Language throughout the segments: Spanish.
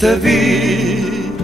te vi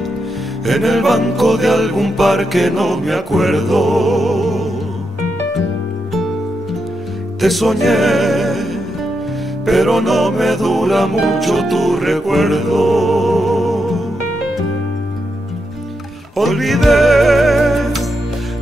en el banco de algún parque, no me acuerdo. Te soñé, pero no me dura mucho tu recuerdo. Olvidé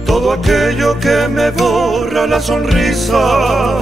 todo aquello que me borra la sonrisa.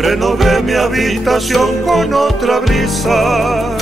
Renové mi habitación con otra brisa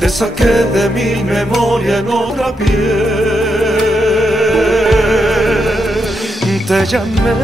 te saqué de mi memoria en otra piel. Te llamé,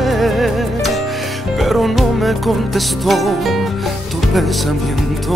pero no me contestó tu pensamiento.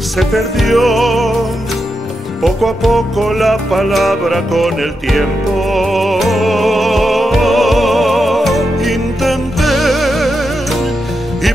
Se perdió poco a poco la palabra con el tiempo.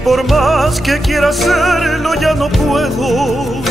Por más que quiera hacerlo ya no puedo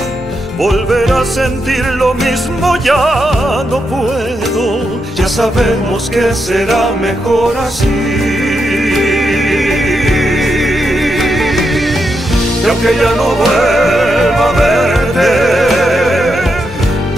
volver a sentir lo mismo ya no puedo. Ya sabemos que será mejor así. Y aunque ya no vuelva a verte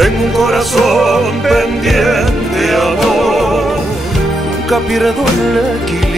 tengo un corazón pendiente amor. Nunca pierdo el equilibrio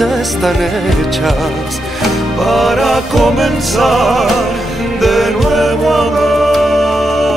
están hechas para comenzar de nuevo a amar.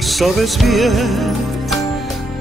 Sabes bien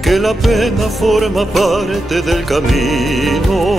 que la pena forma parte del camino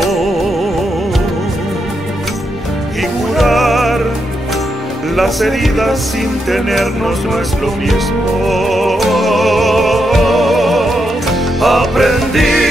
y curar las heridas sin tenernos no es lo mismo. Aprendí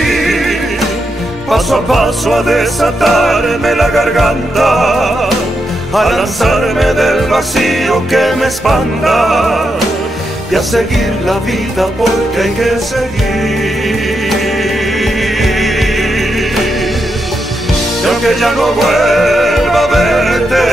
paso a paso a desatarme la garganta, a lanzarme del vacío que me espanta y a seguir la vida porque hay que seguir. Y aunque ya no vuelva a verte,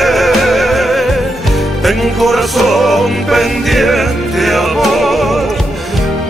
tengo un corazón pendiente, amor.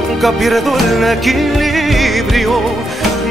Nunca pierdo el equilibrio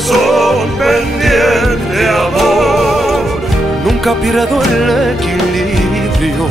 corazón pendiente, amor. Nunca pierdo el equilibrio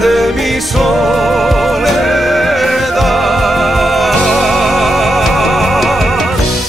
de mi soledad.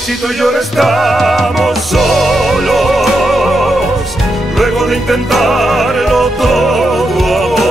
Si tú y yo estamos solos, luego de intentarlo todo,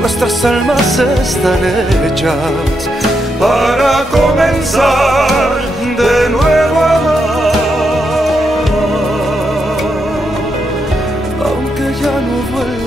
nuestras almas están hechas para comenzar 家奴魂。